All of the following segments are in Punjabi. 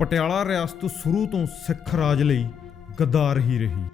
ਪਟਿਆਲਾ ਰਿਆਸਤ ਸ਼ੁਰੂ ਤੋਂ ਸਿੱਖ ਰਾਜ ਲਈ ਗੱਦਾਰ ਹੀ ਰਹੀ।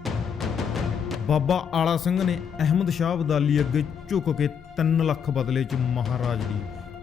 ਬਾਬਾ ਆਲਾ ਸਿੰਘ ਨੇ ਅਹਿਮਦ ਸ਼ਾਹ ਅਬਦਾਲੀ ਅੱਗੇ ਝੁਕ ਕੇ 3 ਲੱਖ ਬਦਲੇ 'ਚ ਮਹਾਰਾਜ ਦੀ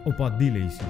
ਉਪਾਧੀ ਲਈ ਸੀ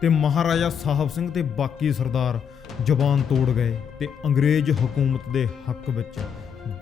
ਤੇ ਮਹਾਰਾਜਾ ਸਾਹਿਬ ਸਿੰਘ ਤੇ ਬਾਕੀ ਸਰਦਾਰ ਜ਼ਬਾਨ ਤੋੜ ਗਏ ਤੇ ਅੰਗਰੇਜ਼ ਹਕੂਮਤ ਦੇ ਹੱਕ ਵਿੱਚ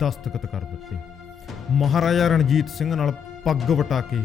ਦਸਤਖਤ ਕਰ ਦਿੱਤੇ। ਮਹਾਰਾਜਾ ਰਣਜੀਤ ਸਿੰਘ ਨਾਲ ਪੱਗ ਵਟਾ ਕੇ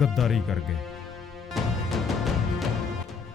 ਗੱਦਾਰੀ ਕਰ ਗਏ।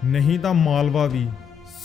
ਨਹੀਂ ਤਾਂ ਮਾਲਵਾ ਵੀ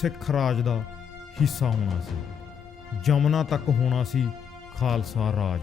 ਸਿੱਖ ਰਾਜ ਦਾ ਹਿੱਸਾ ਹੋਣਾ ਸੀ। ਜਮਨਾ ਤੱਕ ਹੋਣਾ ਸੀ ਖਾਲਸਾ ਰਾਜ।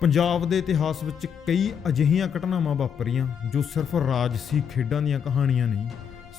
ਪੰਜਾਬ ਦੇ ਇਤਿਹਾਸ ਵਿੱਚ ਕਈ ਅਜਿਹੀਆਂ ਘਟਨਾਵਾਂ ਵਾਪਰੀਆਂ ਜੋ ਸਿਰਫ ਰਾਜਸੀ ਖੇਡਾਂ ਦੀਆਂ ਕਹਾਣੀਆਂ ਨਹੀਂ,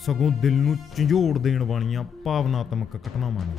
ਸਗੋਂ ਦਿਲ ਨੂੰ ਝੰਜੋੜ ਦੇਣ ਵਾਲੀਆਂ ਭਾਵਨਾਤਮਕ ਘਟਨਾਵਾਂ ਨੇ।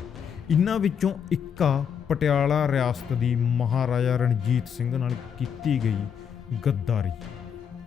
ਇਨ੍ਹਾਂ ਵਿੱਚੋਂ ਇੱਕ ਆ ਪਟਿਆਲਾ ਰਿਆਸਤ ਦੀ ਮਹਾਰਾਜਾ ਰਣਜੀਤ ਸਿੰਘ ਨਾਲ ਕੀਤੀ ਗਈ ਗੱਦਾਰੀ।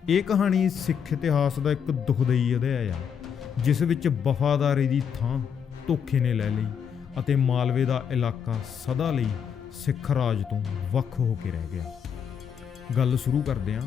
ਇਹ ਕਹਾਣੀ ਸਿੱਖ ਇਤਿਹਾਸ ਦਾ ਇੱਕ ਦੁਖਦਾਈ ਅਧਿਆਇ ਆ। ਜਿਸ ਵਿੱਚ ਵਫਾਦਾਰੀ ਦੀ ਥਾਂ ਧੋਖੇ ਨੇ ਲੈ ਲਈ ਅਤੇ ਮਾਲਵੇ ਦਾ ਇਲਾਕਾ ਸਦਾ ਲਈ ਸਿੱਖ ਰਾਜ ਤੋਂ ਵੱਖ ਹੋ ਕੇ ਰਹਿ ਗਿਆ। ਗੱਲ ਸ਼ੁਰੂ ਕਰਦੇ ਹਾਂ।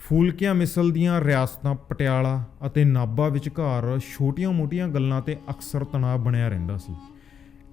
ਫੂਲਕਿਆਂ ਮਿਸਲ ਦੀਆਂ ਰਿਆਸਤਾਂ ਪਟਿਆਲਾ ਅਤੇ ਨਾਭਾ ਵਿਚਕਾਰ ਛੋਟੀਆਂ-ਮੋਟੀਆਂ ਗੱਲਾਂ ਤੇ ਅਕਸਰ ਤਣਾਅ ਬਣਿਆ ਰਹਿੰਦਾ ਸੀ।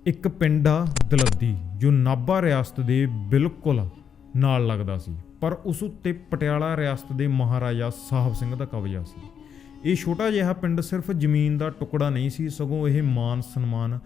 ਇੱਕ ਪਿੰਡ ਆ ਦਲੱਦੀ, ਜੋ ਨਾਭਾ ਰਿਆਸਤ ਦੇ ਬਿਲਕੁਲ ਨਾਲ ਲੱਗਦਾ ਸੀ, ਪਰ ਉਸ ਉੱਤੇ ਪਟਿਆਲਾ ਰਿਆਸਤ ਦੇ ਮਹਾਰਾਜਾ ਸਾਹਿਬ ਸਿੰਘ ਦਾ ਕਬਜ਼ਾ ਸੀ। ਇਹ ਛੋਟਾ ਜਿਹਾ ਪਿੰਡ ਸਿਰਫ ਜ਼ਮੀਨ ਦਾ ਟੁਕੜਾ ਨਹੀਂ ਸੀ, ਸਗੋਂ ਇਹ ਮਾਨ ਸਨਮਾਨ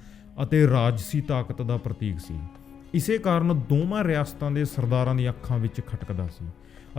ਅਤੇ ਰਾਜਸੀ ਤਾਕਤ ਦਾ ਪ੍ਰਤੀਕ ਸੀ। ਇਸੇ ਕਾਰਨ ਦੋਵਾਂ ਰਿਆਸਤਾਂ ਦੇ ਸਰਦਾਰਾਂ ਦੀਆਂ ਅੱਖਾਂ ਵਿੱਚ ਖਟਕਦਾ ਸੀ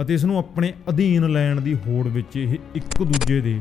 ਅਤੇ ਇਸ ਨੂੰ ਆਪਣੇ ਅਧੀਨ ਲੈਣ ਦੀ ਹੋੜ ਵਿੱਚ ਇਹ ਇੱਕ ਦੂਜੇ ਦੇ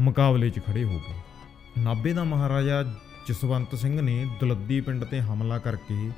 ਮੁਕਾਬਲੇ 'ਚ ਖੜੇ ਹੋ ਗਏ। ਨਾਭੇ ਦਾ ਮਹਾਰਾਜਾ ਜਸਵੰਤ ਸਿੰਘ ਨੇ ਦਲੱਦੀ ਪਿੰਡ ਤੇ ਹਮਲਾ ਕਰਕੇ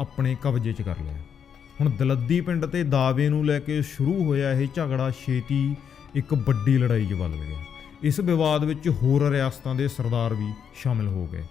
ਆਪਣੇ ਕਬਜ਼ੇ 'ਚ ਕਰ ਲਿਆ। ਹੁਣ ਦਲੱਦੀ ਪਿੰਡ ਤੇ ਦਾਅਵੇ ਨੂੰ ਲੈ ਕੇ ਸ਼ੁਰੂ ਹੋਇਆ ਇਹ ਝਗੜਾ ਛੇਤੀ ਇੱਕ ਵੱਡੀ ਲੜਾਈ 'ਚ ਬਦਲ ਗਿਆ। ਇਸ ਵਿਵਾਦ ਵਿੱਚ ਹੋਰ ਰਿਆਸਤਾਂ ਦੇ ਸਰਦਾਰ ਵੀ ਸ਼ਾਮਿਲ ਹੋ ਗਏ।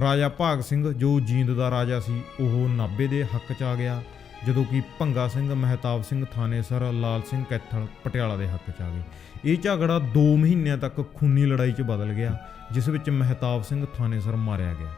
ਰਾਜਾ ਭਾਗ ਸਿੰਘ ਜੋ ਜੀਂਦ ਦਾ ਰਾਜਾ ਸੀ, ਉਹ ਨਾਭੇ ਦੇ ਹੱਕ 'ਚ ਆ ਗਿਆ, ਜਦੋਂ ਕਿ ਭੰਗਾ ਸਿੰਘ ਮਹਿਤਾਬ ਸਿੰਘ ਥਾਣੇਸਰ ਲਾਲ ਸਿੰਘ ਕੈਥਲ ਪਟਿਆਲਾ ਦੇ ਹੱਕ 'ਚ ਆ ਗਏ। ਇਹ ਝਗੜਾ 2 ਮਹੀਨਿਆਂ ਤੱਕ ਖੂਨੀ ਲੜਾਈ 'ਚ ਬਦਲ ਗਿਆ, ਜਿਸ ਵਿੱਚ ਮਹਿਤਾਬ ਸਿੰਘ ਥਾਣੇਸਰ ਮਾਰਿਆ ਗਿਆ।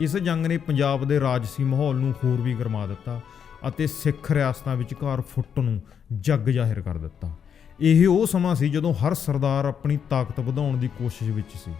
ਇਸ ਜੰਗ ਨੇ ਪੰਜਾਬ ਦੇ ਰਾਜਸੀ ਮਾਹੌਲ ਨੂੰ ਹੋਰ ਵੀ ਗਰਮਾ ਦਿੱਤਾ ਅਤੇ ਸਿੱਖ ਰਿਆਸਤਾਂ ਵਿਚਕਾਰ ਫੁੱਟ ਨੂੰ ਜੱਗ ਜ਼ਾਹਿਰ ਕਰ ਦਿੱਤਾ। ਇਹ ਉਹ ਸਮਾਂ ਸੀ ਜਦੋਂ ਹਰ ਸਰਦਾਰ ਆਪਣੀ ਤਾਕਤ ਵਧਾਉਣ ਦੀ ਕੋਸ਼ਿਸ਼ ਵਿੱਚ ਸੀ।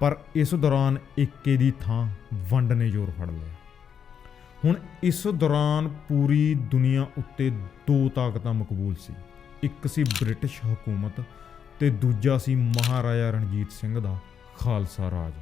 ਪਰ ਇਸ ਦੌਰਾਨ ਏਕੇ ਦੀ ਥਾਂ ਵੰਡ ਨੇ ਜ਼ੋਰ ਫੜ ਲਿਆ। ਹੁਣ ਇਸ ਦੌਰਾਨ ਪੂਰੀ ਦੁਨੀਆ ਉੱਤੇ ਦੋ ਤਾਕਤਾਂ ਮਕਬੂਲ ਸੀ। ਇੱਕ ਸੀ ਬ੍ਰਿਟਿਸ਼ ਹਕੂਮਤ ਤੇ ਦੂਜਾ ਸੀ ਮਹਾਰਾਜਾ ਰਣਜੀਤ ਸਿੰਘ ਦਾ ਖਾਲਸਾ ਰਾਜ।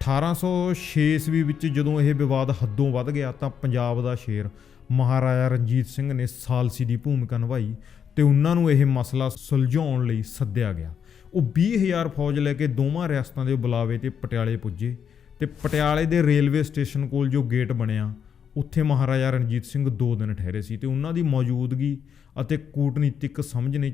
1806 ਈਸਵੀ ਵਿੱਚ ਜਦੋਂ ਇਹ ਵਿਵਾਦ ਹੱਦੋਂ ਵੱਧ ਗਿਆ ਤਾਂ ਪੰਜਾਬ ਦਾ ਸ਼ੇਰ ਮਹਾਰਾਜਾ ਰਣਜੀਤ ਸਿੰਘ ਨੇ ਸਾਲਸੀ ਦੀ ਭੂਮਿਕਾ ਨਿਭਾਈ ਤੇ ਉਹਨਾਂ ਨੂੰ ਇਹ ਮਸਲਾ ਸੁਲਝਾਉਣ ਲਈ ਸੱਦਿਆ ਗਿਆ। ਉਹ 20000 ਫੌਜ ਲੈ ਕੇ ਦੋਵਾਂ ਰਿਆਸਤਾਂ ਦੇ ਬੁਲਾਵੇ ਤੇ ਪਟਿਆਲੇ ਪੁੱਜੇ ਤੇ ਪਟਿਆਲੇ ਦੇ ਰੇਲਵੇ ਸਟੇਸ਼ਨ ਕੋਲ ਜੋ ਗੇਟ ਬਣਿਆ, ਉੱਥੇ ਮਹਾਰਾਜਾ ਰਣਜੀਤ ਸਿੰਘ 2 ਦਿਨ ਠਹਿਰੇ ਸੀ ਤੇ ਉਹਨਾਂ ਦੀ ਮੌਜੂਦਗੀ ਅਤੇ ਕੂਟਨੀਤਿਕ ਸਮਝ ਨੇ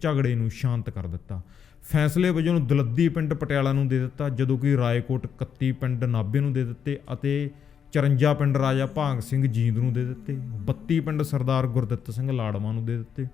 ਝਗੜੇ ਨੂੰ ਸ਼ਾਂਤ ਕਰ ਦਿੱਤਾ। ਫੈਸਲੇ ਵਜੋਂ ਦਲੱਦੀ ਪਿੰਡ ਪਟਿਆਲਾ ਨੂੰ ਦੇ ਦਿੱਤਾ, ਜਦੋਂ ਕਿ ਰਾਏਕੋਟ 31 ਪਿੰਡ ਨਾਭੇ ਨੂੰ ਦੇ ਦਿੱਤੇ ਅਤੇ 54 ਪਿੰਡ ਰਾਜਾ ਭਾਗ ਸਿੰਘ ਜੀਂਦ ਨੂੰ ਦੇ ਦਿੱਤੇ 32 ਪਿੰਡ ਸਰਦਾਰ ਗੁਰਦਿੱਤ ਸਿੰਘ ਲਾੜਵਾ ਨੂੰ ਦੇ ਦਿੱਤੇ।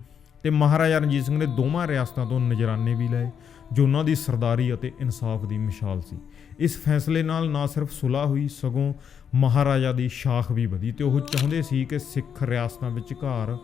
ਤੇ ਮਹਾਰਾਜਾ ਰਣਜੀਤ ਸਿੰਘ ਨੇ ਦੋਵਾਂ ਰਿਆਸਤਾਂ ਤੋਂ ਨਜਰਾਨੇ ਵੀ ਲਏ, ਜੋ ਉਹਨਾਂ ਦੀ ਸਰਦਾਰੀ ਅਤੇ ਇਨਸਾਫ ਦੀ ਮਿਸਾਲ ਸੀ। ਇਸ ਫੈਸਲੇ ਨਾਲ ਨਾ ਸਿਰਫ ਸੁਲ੍ਹਾ ਹੋਈ, ਸਗੋਂ ਮਹਾਰਾਜਾ ਦੀ ਸ਼ਾਖ ਵੀ ਵਧੀ ਤੇ ਉਹ ਚਾਹੁੰਦੇ ਸੀ ਕਿ ਸਿੱਖ ਰਿਆਸਤਾਂ ਵਿਚਕਾਰ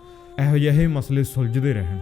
ਇਹੋ ਜਿਹੇ ਮਸਲੇ ਸੁਲਝਦੇ ਰਹਿਣ।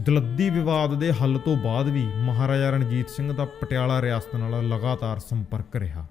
ਦਲੱਦੀ ਵਿਵਾਦ ਦੇ ਹੱਲ ਤੋਂ ਬਾਅਦ ਵੀ ਮਹਾਰਾਜਾ ਰਣਜੀਤ ਸਿੰਘ ਦਾ ਪਟਿਆਲਾ ਰਿਆਸਤ ਨਾਲ ਲਗਾਤਾਰ ਸੰਪਰਕ ਰਿਹਾ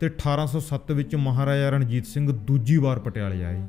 ਤੇ 1807 ਵਿੱਚ ਮਹਾਰਾਜਾ ਰਣਜੀਤ ਸਿੰਘ ਦੂਜੀ ਵਾਰ ਪਟਿਆਲੇ ਆਏ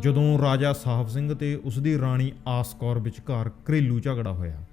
ਜਦੋਂ ਰਾਜਾ ਸਾਹਿਬ ਸਿੰਘ ਤੇ ਉਸ ਦੀ ਰਾਣੀ ਆਸ ਕੌਰ ਵਿਚਕਾਰ ਘਰੇਲੂ ਝਗੜਾ ਹੋਇਆ,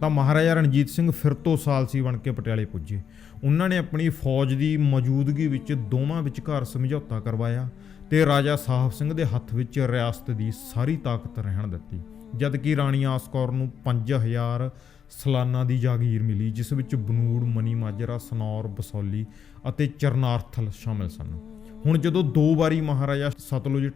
ਤਾਂ ਮਹਾਰਾਜਾ ਰਣਜੀਤ ਸਿੰਘ ਫਿਰ ਤੋਂ ਸਾਲਸੀ ਬਣ ਕੇ ਪਟਿਆਲੇ ਪੁੱਜੇ। ਉਹਨਾਂ ਨੇ ਆਪਣੀ ਫੌਜ ਦੀ ਮੌਜੂਦਗੀ ਵਿੱਚ ਦੋਵਾਂ ਵਿਚਕਾਰ ਸਮਝੌਤਾ ਕਰਵਾਇਆ ਤੇ ਰਾਜਾ ਸਾਹਿਬ ਸਿੰਘ ਦੇ ਹੱਥ ਵਿੱਚ ਰਿਆਸਤ ਦੀ ਸਾਰੀ ਤਾਕਤ ਰਹਿਣ ਦਿੱਤੀ ਜਦ ਕਿ ਰਾਣੀ ਆਸ ਕੌਰ ਨੂੰ 5000 ਸਾਲਾਨਾ ਦੀ ਜਾਗੀਰ ਮਿਲੀ, ਜਿਸ ਵਿੱਚ ਬਨੂੜ ਮਨੀ ਮਾਜਰਾ ਸਨੌਰ, ਬਸੌਲੀ ਅਤੇ ਚਰਨਾਰਥਲ ਸ਼ਾਮਿਲ ਸਨ। ਹੁਣ ਜਦੋਂ ਦੋ ਵਾਰੀ ਮਹਾਰਾਜਾ ਸਤਲੁਜ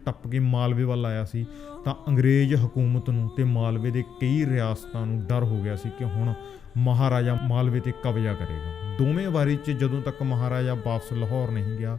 ਟੱਪ ਕੇ ਮਾਲਵੇ ਵੱਲ ਆਇਆ ਸੀ, ਤਾਂ ਅੰਗਰੇਜ਼ ਹਕੂਮਤ ਨੂੰ ਤੇ ਮਾਲਵੇ ਦੇ ਕਈ ਰਿਆਸਤਾਂ ਨੂੰ ਡਰ ਹੋ ਗਿਆ ਸੀ ਕਿ ਹੁਣ ਮਹਾਰਾਜਾ ਮਾਲਵੇ ਤੇ ਕਬਜ਼ਾ ਕਰੇਗਾ। ਦੋਵੇਂ ਵਾਰੀ 'ਚ ਜਦੋਂ ਤੱਕ ਮਹਾਰਾਜਾ ਵਾਪਸ ਲਾਹੌਰ ਨਹੀਂ ਗਿਆ,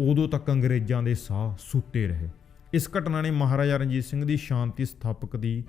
ਉਦੋਂ ਤੱਕ ਅੰਗਰੇਜ਼ਾਂ ਦੇ ਸਾਹ ਸੁੱਤੇ ਰਹੇ। ਇਸ ਘਟਨਾ ਨੇ ਮਹਾਰਾਜਾ ਰਣਜੀਤ ਸਿੰਘ ਦੀ ਸ਼ਾਂਤੀ ਸਥਾਪਕ ਦੀ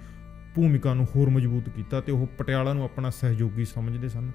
ਭੂਮਿਕਾ ਨੂੰ ਹੋਰ ਮਜ਼ਬੂਤ ਕੀਤਾ ਤੇ ਉਹ ਪਟਿਆਲਾ ਨੂੰ ਆਪਣਾ ਸਹਿਯੋਗੀ ਸਮਝਦੇ ਸਨ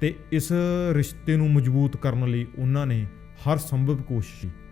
ਤੇ ਇਸ ਰਿਸ਼ਤੇ ਨੂੰ ਮਜ਼ਬੂਤ ਕਰਨ ਲਈ ਉਹਨਾਂ ਨੇ ਹਰ ਸੰਭਵ ਕੋਸ਼ਿਸ਼ ਕੀਤੀ।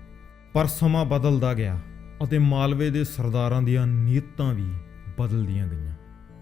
ਪਰ ਸਮਾਂ ਬਦਲਦਾ ਗਿਆ ਅਤੇ ਮਾਲਵੇ ਦੇ ਸਰਦਾਰਾਂ ਦੀਆਂ ਨੀਅਤਾਂ ਵੀ ਬਦਲਦੀਆਂ ਗਈਆਂ।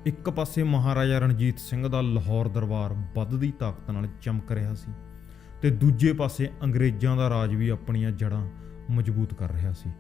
ਇੱਕ ਪਾਸੇ ਮਹਾਰਾਜਾ ਰਣਜੀਤ ਸਿੰਘ ਦਾ ਲਾਹੌਰ ਦਰਬਾਰ ਵੱਧਦੀ ਤਾਕਤ ਨਾਲ ਚਮਕ ਰਿਹਾ ਸੀ ਤੇ ਦੂਜੇ ਪਾਸੇ ਅੰਗਰੇਜ਼ਾਂ ਦਾ ਰਾਜ ਵੀ ਆਪਣੀਆਂ ਜੜ੍ਹਾਂ ਮਜ਼ਬੂਤ ਕਰ ਰਿਹਾ ਸੀ।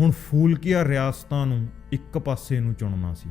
ਹੁਣ ਫੂਲਕੀਆ ਰਿਆਸਤਾਂ ਨੂੰ ਇੱਕ ਪਾਸੇ ਨੂੰ ਚੁਣਨਾ ਸੀ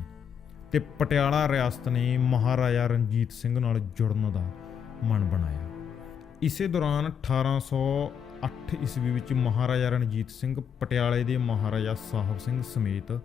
ਤੇ ਪਟਿਆਲਾ ਰਿਆਸਤ ਨੇ ਮਹਾਰਾਜਾ ਰਣਜੀਤ ਸਿੰਘ ਨਾਲ ਜੁੜਨ ਦਾ ਮਨ ਬਣਾਇਆ। ਇਸੇ ਦੌਰਾਨ 1808 ਈਸਵੀ ਵਿੱਚ ਮਹਾਰਾਜਾ ਰਣਜੀਤ ਸਿੰਘ ਪਟਿਆਲੇ ਦੇ ਮਹਾਰਾਜਾ ਸਾਹਿਬ ਸਿੰਘ ਸਮੇਤ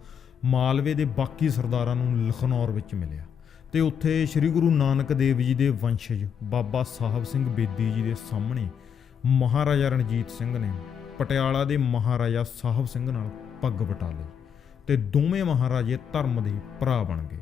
ਮਾਲਵੇ ਦੇ ਬਾਕੀ ਸਰਦਾਰਾਂ ਨੂੰ ਲਖਨੌਰ ਵਿੱਚ ਮਿਲਿਆ। ਤੇ ਉੱਥੇ ਸ੍ਰੀ ਗੁਰੂ ਨਾਨਕ ਦੇਵ ਜੀ ਦੇ ਵੰਸ਼ਜ ਬਾਬਾ ਸਾਹਿਬ ਸਿੰਘ ਬੇਦੀ ਜੀ ਦੇ ਸਾਹਮਣੇ ਮਹਾਰਾਜਾ ਰਣਜੀਤ ਸਿੰਘ ਨੇ ਪਟਿਆਲਾ ਦੇ ਮਹਾਰਾਜਾ ਸਾਹਿਬ ਸਿੰਘ ਨਾਲ ਪੱਗ ਵਟਾ ਲਈ ਤੇ ਦੋਵੇਂ ਮਹਾਰਾਜੇ ਧਰਮ ਦੇ ਭਰਾ ਬਣ ਗਏ।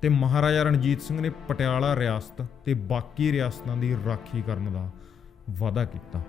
ਤੇ ਮਹਾਰਾਜਾ ਰਣਜੀਤ ਸਿੰਘ ਨੇ ਪਟਿਆਲਾ ਰਿਆਸਤ ਤੇ ਬਾਕੀ ਰਿਆਸਤਾਂ ਦੀ ਰਾਖੀ ਕਰਨ ਦਾ ਵਾਅਦਾ ਕੀਤਾ।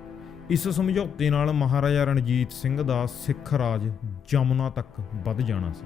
ਇਸ ਸਮਝੌਤੇ ਨਾਲ ਮਹਾਰਾਜਾ ਰਣਜੀਤ ਸਿੰਘ ਦਾ ਸਿੱਖ ਰਾਜ ਜਮਨਾ ਤੱਕ ਵੱਧ ਜਾਣਾ ਸੀ,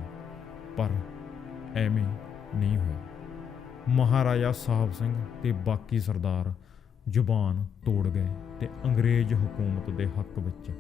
ਪਰ ਐਵੇਂ ਨਹੀਂ ਹੋਇਆ। ਮਹਾਰਾਜਾ ਸਾਹਿਬ ਸਿੰਘ ਤੇ ਬਾਕੀ ਸਰਦਾਰ ਜ਼ੁਬਾਨ ਤੋੜ ਗਏ ਤੇ ਅੰਗਰੇਜ਼ ਹਕੂਮਤ ਦੇ ਹੱਕ ਵਿੱਚ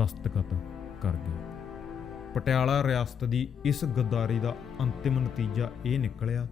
ਦਸਤਖਤ ਕਰ ਗਏ। ਪਟਿਆਲਾ ਰਿਆਸਤ ਦੀ ਇਸ ਗੱਦਾਰੀ ਦਾ ਅੰਤਿਮ ਨਤੀਜਾ ਇਹ ਨਿਕਲਿਆ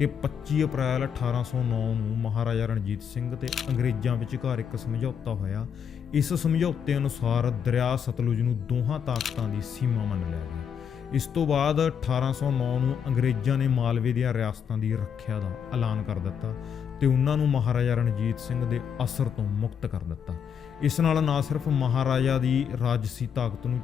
ਕਿ 25 ਅਪ੍ਰੈਲ 1809 ਨੂੰ ਮਹਾਰਾਜਾ ਰਣਜੀਤ ਸਿੰਘ ਤੇ ਅੰਗਰੇਜ਼ਾਂ ਵਿਚਕਾਰ ਇੱਕ ਸਮਝੌਤਾ ਹੋਇਆ। ਇਸ ਸਮਝੌਤੇ ਅਨੁਸਾਰ ਦਰਿਆ ਸਤਲੁਜ ਨੂੰ ਦੋਹਾਂ ਤਾਕਤਾਂ ਦੀ ਸੀਮਾ ਮੰਨ ਲਿਆ ਗਿਆ। ਇਸ ਤੋਂ ਬਾਅਦ 1809 ਨੂੰ ਅੰਗਰੇਜ਼ਾਂ ਨੇ ਮਾਲਵੇ ਦੀਆਂ ਰਿਆਸਤਾਂ ਦੀ ਰੱਖਿਆ ਦਾ ਐਲਾਨ ਕਰ ਦਿੱਤਾ ਤੇ ਉਹਨਾਂ ਨੂੰ ਮਹਾਰਾਜਾ ਰਣਜੀਤ ਸਿੰਘ ਦੇ ਅਸਰ ਤੋਂ ਮੁਕਤ ਕਰ ਦਿੱਤਾ। ਇਸ ਨਾਲ ਨਾ ਸਿਰਫ ਮਹਾਰਾਜਾ ਦੀ ਰਾਜਸੀ ਤਾਕਤ ਨੂੰ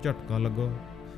ਝਟਕਾ ਲੱਗਾ,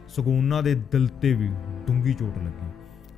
ਸਗੋਂ ਉਹਨਾਂ ਦੇ ਦਿਲ ਤੇ ਵੀ ਡੂੰਗੀ ਚੋਟ ਲੱਗੀ।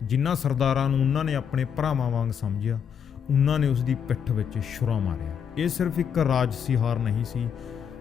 ਜਿਨ੍ਹਾਂ ਸਰਦਾਰਾਂ ਨੂੰ ਉਹਨਾਂ ਨੇ ਆਪਣੇ ਭਰਾਵਾਂ ਵਾਂਗ ਸਮਝਿਆ, ਉਹਨਾਂ ਨੇ ਉਸ ਦੀ ਪਿੱਠ ਵਿੱਚ ਛੁਰਾ ਮਾਰਿਆ। ਇਹ ਸਿਰਫ ਇੱਕ ਰਾਜਸੀ ਹਾਰ ਨਹੀਂ ਸੀ,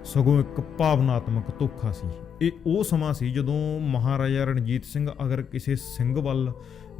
ਸਗੋਂ ਇੱਕ ਭਾਵਨਾਤਮਕ ਧੋਖਾ ਸੀ। ਇਹ ਉਹ ਸਮਾਂ ਸੀ ਜਦੋਂ ਮਹਾਰਾਜਾ ਰਣਜੀਤ ਸਿੰਘ ਅਗਰ ਕਿਸੇ ਸਿੰਘ ਵੱਲ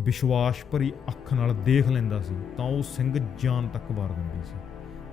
ਵਿਸ਼ਵਾਸ ਭਰੀ ਅੱਖ ਨਾਲ ਦੇਖ ਲੈਂਦਾ ਸੀ, ਤਾਂ ਉਹ ਸਿੰਘ ਜਾਨ ਤੱਕ ਵਾਰ ਦਿੰਦੀ ਸੀ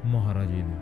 ਮਹਾਰਾਜੇ ਦੀ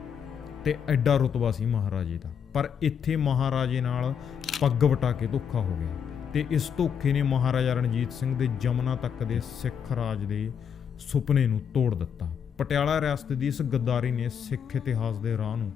ਤੇ ਐਡਾ ਰੁਤਬਾ ਸੀ ਮਹਾਰਾਜੇ ਦਾ। ਪਰ ਇੱਥੇ ਮਹਾਰਾਜੇ ਨਾਲ ਪੱਗ ਵਟਾ ਕੇ ਧੋਖਾ ਹੋ ਗਿਆ। ਤੇ ਇਸ ਧੋਖੇ ਨੇ ਮਹਾਰਾਜਾ ਰਣਜੀਤ ਸਿੰਘ ਦੇ ਜਮਨਾ ਤੱਕ ਦੇ ਸਿੱਖ ਰਾਜ ਦੇ ਸੁਪਨੇ ਨੂੰ ਤੋੜ ਦਿੱਤਾ। ਪਟਿਆਲਾ ਰਿਆਸਤ ਦੀ ਇਸ ਗੱਦਾਰੀ ਨੇ ਸਿੱਖ ਇਤਿਹਾਸ ਦੇ ਰਾਹ ਨੂੰ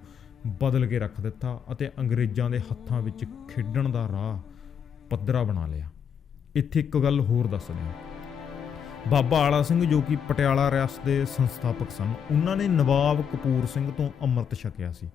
ਬਦਲ ਕੇ ਰੱਖ ਦਿੱਤਾ ਅਤੇ ਅੰਗਰੇਜ਼ਾਂ ਦੇ ਹੱਥਾਂ ਵਿੱਚ ਖੇਡਣ ਦਾ ਰਾਹ ਪੱਧਰਾ ਬਣਾ ਲਿਆ। ਇੱਥੇ ਇੱਕ ਗੱਲ ਹੋਰ ਦੱਸ ਦਿਆਂ ਬਾਬਾ ਆਲਾ ਸਿੰਘ ਜੋ ਕਿ ਪਟਿਆਲਾ ਰਿਆਸਤ ਦੇ ਸੰਸਥਾਪਕ ਸਨ, ਉਹਨਾਂ ਨੇ ਨਵਾਬ ਕਪੂਰ ਸਿੰਘ ਤੋਂ ਅੰਮ੍ਰਿਤ ਛਕਿਆ ਸੀ।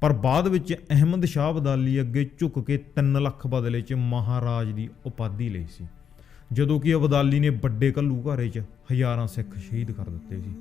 ਪਰ ਬਾਅਦ ਵਿੱਚ ਅਹਿਮਦ ਸ਼ਾਹ ਅਬਦਾਲੀ ਅੱਗੇ ਝੁੱਕ ਕੇ 3 ਲੱਖ ਬਦਲੇ 'ਚ ਮਹਾਰਾਜ ਦੀ ਉਪਾਧੀ ਲਈ ਸੀ। ਜਦੋਂ ਕਿ ਅਬਦਾਲੀ ਨੇ ਵੱਡੇ ਕੱਲੂ ਘਾਰੇ 'ਚ ਹਜ਼ਾਰਾਂ ਸਿੱਖ ਸ਼ਹੀਦ ਕਰ ਦਿੱਤੇ ਸੀ।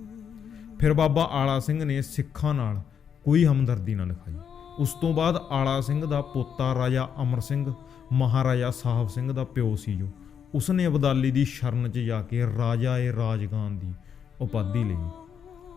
ਫਿਰ ਬਾਬਾ ਆਲਾ ਸਿੰਘ ਨੇ ਸਿੱਖਾਂ ਨਾਲ ਕੋਈ ਹਮਦਰਦੀ ਨਾ ਦਿਖਾਈ ਉਸ ਤੋਂ ਬਾਅਦ ਆਲਾ ਸਿੰਘ ਦਾ ਪੋਤਾ ਰਾਜਾ ਅਮਰ ਸਿੰਘ, ਮਹਾਰਾਜਾ ਸਾਹਿਬ ਸਿੰਘ ਦਾ ਪਿਓ ਸੀ ਜੋ। ਉਸਨੇ ਅਬਦਾਲੀ ਦੀ ਸ਼ਰਨ 'ਚ ਜਾ ਕੇ ਰਾਜਾ ਏ ਰਾਜਗਾਨ ਦੀ ਉਪਾਧੀ ਲਈ।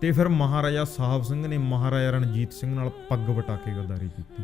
ਤੇ ਫਿਰ ਮਹਾਰਾਜਾ ਸਾਹਿਬ ਸਿੰਘ ਨੇ ਮਹਾਰਾਜਾ ਰਣਜੀਤ ਸਿੰਘ ਨਾਲ ਪੱਗ ਵਟਾ ਕੇ ਗੱਦਾਰੀ ਕੀਤੀ।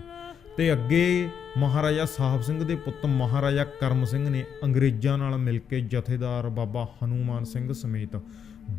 ਤੇ ਅੱਗੇ ਮਹਾਰਾਜਾ ਸਾਹਿਬ ਸਿੰਘ ਦੇ ਪੁੱਤ ਮਹਾਰਾਜਾ ਕਰਮ ਸਿੰਘ ਨੇ ਅੰਗਰੇਜ਼ਾਂ ਨਾਲ ਮਿਲ ਕੇ ਜਥੇਦਾਰ ਬਾਬਾ ਹਨੂਮਾਨ ਸਿੰਘ ਸਮੇਤ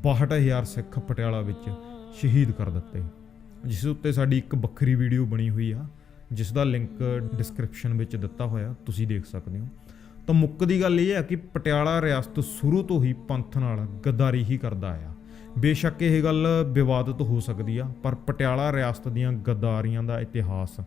62000 ਸਿੱਖ ਪਟਿਆਲਾ ਵਿੱਚ ਸ਼ਹੀਦ ਕਰ ਦਿੱਤੇ। ਜਿਸ ਉੱਤੇ ਸਾਡੀ ਇੱਕ ਵੱਖਰੀ ਵੀਡੀਓ ਬਣੀ ਹੋਈ ਆ, ਜਿਸ ਦਾ ਲਿੰਕ ਡਿਸਕ੍ਰਿਪਸ਼ਨ ਵਿੱਚ ਦਿੱਤਾ ਹੋਇਆ, ਤੁਸੀਂ ਦੇਖ ਸਕਦੇ ਹੋ। ਤਾਂ ਮੁੱਕ ਦੀ ਗੱਲ ਇਹ ਹੈ ਕਿ ਪਟਿਆਲਾ ਰਿਆਸਤ ਸ਼ੁਰੂ ਤੋਂ ਹੀ ਪੰਥ ਨਾਲ ਗੱਦਾਰੀ ਹੀ ਕਰਦਾ ਆਇਆ। ਬੇਸ਼ੱਕ ਇਹ ਗੱਲ ਵਿਵਾਦਤ ਹੋ ਸਕਦੀ ਆ, ਪਰ ਪਟਿਆਲਾ ਰਿਆਸਤ ਦੀਆਂ ਗੱਦਾਰੀਆਂ ਦਾ ਇਤਿਹਾਸ,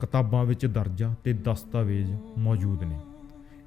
ਕਿਤਾਬਾਂ ਵਿੱਚ ਦਰਜ ਆ ਤੇ ਦਸਤਾਵੇਜ਼ ਮੌਜੂਦ ਨੇ।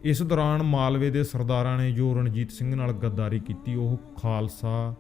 ਇਸ ਦੌਰਾਨ ਮਾਲਵੇ ਦੇ ਸਰਦਾਰਾਂ ਨੇ ਜੋ ਰਣਜੀਤ ਸਿੰਘ ਨਾਲ ਗੱਦਾਰੀ ਕੀਤੀ, ਉਹ ਖਾਲਸਾ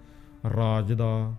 ਰਾਜ ਦਾ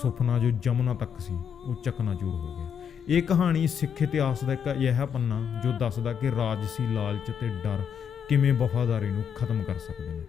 ਸੁਪਨਾ ਜੋ ਜਮਨਾ ਤੱਕ ਸੀ, ਉਹ ਚਕਨਾਚੂਰ ਹੋ ਗਿਆ। ਇਹ ਕਹਾਣੀ ਸਿੱਖ ਇਤਿਹਾਸ ਦਾ ਇੱਕ ਅਜਿਹਾ ਪੰਨਾ ਜੋ ਦੱਸਦਾ ਕਿ ਰਾਜਸੀ ਲਾਲਚ ਤੇ ਡਰ ਕਿਵੇਂ ਵਫਾਦਾਰੀ ਨੂੰ ਖਤਮ ਕਰ ਸਕਦੇ ਨੇ।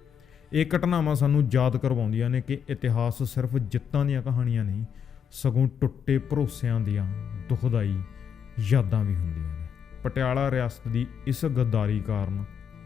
ਇਹ ਘਟਨਾਵਾਂ ਸਾਨੂੰ ਯਾਦ ਕਰਵਾਉਂਦੀਆਂ ਨੇ ਕਿ ਇਤਿਹਾਸ ਸਿਰਫ ਜਿੱਤਾਂ ਦੀਆਂ ਕਹਾਣੀਆਂ ਨਹੀਂ, ਸਗੋਂ ਟੁੱਟੇ ਭਰੋਸਿਆਂ ਦੀਆਂ ਦੁਖਦਾਈ ਯਾਦਾਂ ਵੀ ਹੁੰਦੀਆਂ ਨੇ। ਪਟਿਆਲਾ ਰਿਆਸਤ ਦੀ ਇਸ ਗੱਦਾਰੀ ਕਾਰਨ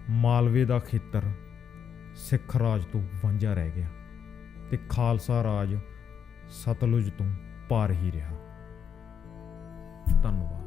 ਮਾਲਵੇ ਦਾ ਖੇਤਰ ਸਿੱਖ ਰਾਜ ਤੋਂ ਵਾਂਝਾ ਰਹਿ ਗਿਆ ਤੇ ਖਾਲਸਾ ਰਾਜ ਸਤਲੁਜ ਤੋਂ ਪਾਰ ਹੀ ਰਿਹਾ। ਧੰਨਵਾਦ।